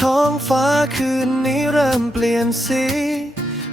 ท้องฟ้าคืนนี้เริ่มเปลี่ยนสี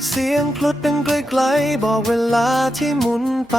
เสียงพลุดดังไกลๆบอกเวลาที่หมุนไป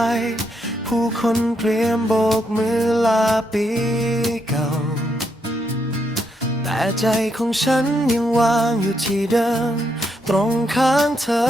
ผู้คนเตรียมโบกมือลาปีเก่า แต่ใจของฉันยังวางอยู่ที่เดิม ตรงข้างเธอ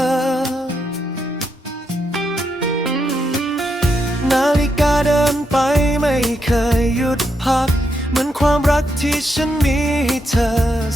นาฬิกาเดินไปไม่เคยหยุดพัก เหมือนความรักที่ฉันมีให้เธอ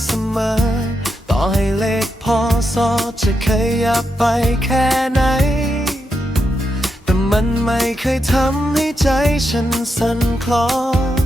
เสมอ ต่อให้เลขพอสอจะขยับไปแค่ไหน แต่มันไม่เคยทำให้ใจฉันสั่นคลอน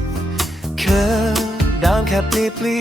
เคยดาวแค่ปลีปลี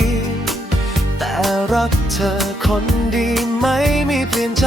แต่รักเธอคนดีไม่มีเปลี่ยนใจ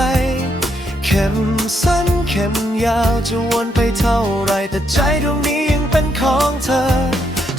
เข็มสั้นเข็มยาวจะวนไปเท่าไรแต่ใจดวงนี้ยังเป็นของเธอ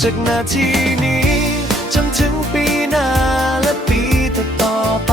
จากนาทีนี้จนถึงปีหน้าและปีต่อต่อไป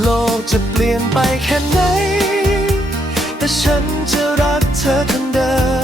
โลกจะเปลี่ยนไปแค่ไหน แต่ฉันจะรักเธอคนเดิม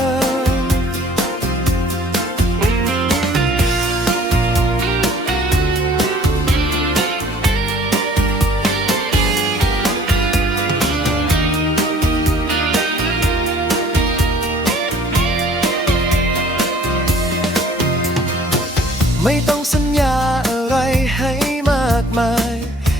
ไม่ต้องสัญญาอะไรให้มากมาย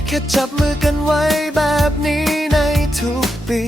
แค่จับมือกันไว้แบบนี้ในทุกปี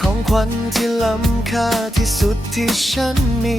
ของขวัญที่ล้ำค่าที่สุดที่ฉันมี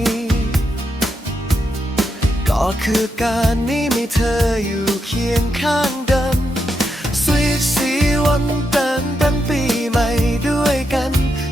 ก็คือการนี้มีเธออยู่เคียงข้างเดิมสวีทสีวันเติมเป็นปีใหม่ด้วยกัน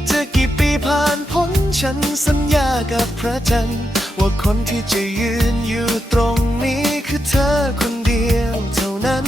จะกี่ปีผ่านพ้นฉันสัญญากับพระจันทร์ ว่าคนที่จะยืนอยู่ตรงนี้คือเธอคนเดียว เท่านั้น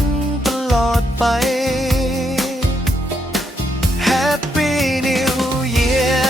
ตลอดไป Happy New Year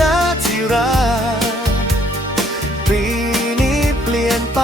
นะที่รักปีนี้เปลี่ยนไป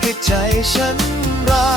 ให้ใจฉันรั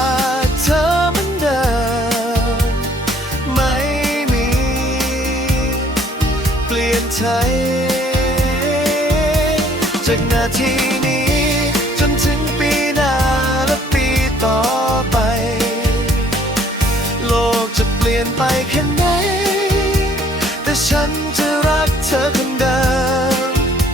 กเธอเหมือนเดิมไม่มีเปลี่ยนใจจากนาที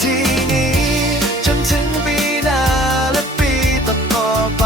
ทีนี้ จนถึงปีหน้าและปีต่อต่อไป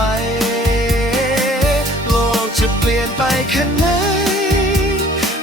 โลกจะเปลี่ยนไปแค่ไหน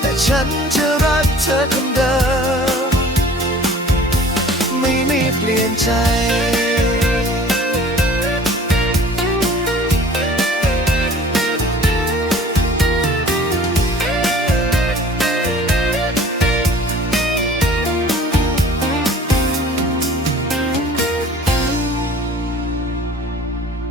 แต่ฉันจะรักเธอคนเดิม ไม่มีเปลี่ยนใจ